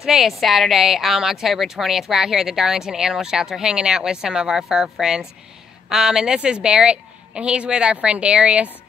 Today is Saturday, um, October 20th. We're out here at the Darlington Animal Shelter hanging out with some of our fur friends. Um, and this is Barrett, and he's with our friend Darius.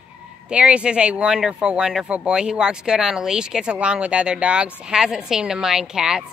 Darius is a wonderful, wonderful boy. He walks good on a leash, gets along with other dogs, hasn't seemed to mind cats.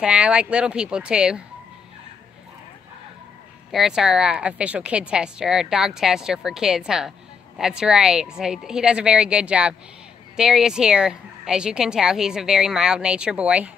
So I like little people too. Barrett's our uh, official kid tester, our dog tester for kids, huh? That's right. So he, he does a very good job. Darius here as you can tell, he's a very mild nature boy.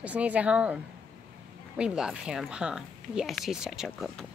Just needs a home. We love him, huh? Yes, he's such a good boy.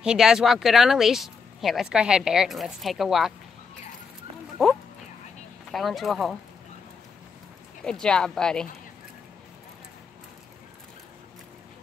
He does walk good on a leash. Here, let's go ahead, Barrett, and let's take a walk. Oop! Fell into a hole. Good job, buddy.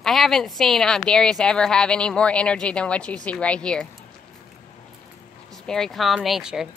I haven't seen um, Darius ever have any more energy than what you see right here. Just very calm natured.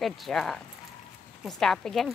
Good job. You stop again.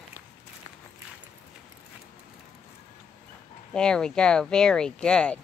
There we go. Very good.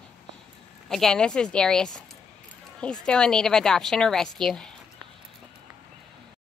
Again, this is Darius. He's still in need of adoption or rescue.